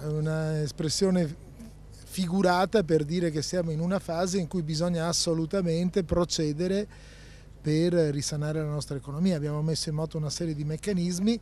È un'espressione figurata per dire che siamo in una fase in cui bisogna assolutamente procedere per risanare la nostra economia. Abbiamo messo in moto una serie di meccanismi,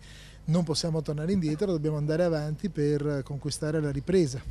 non possiamo tornare indietro, dobbiamo andare avanti per conquistare la ripresa.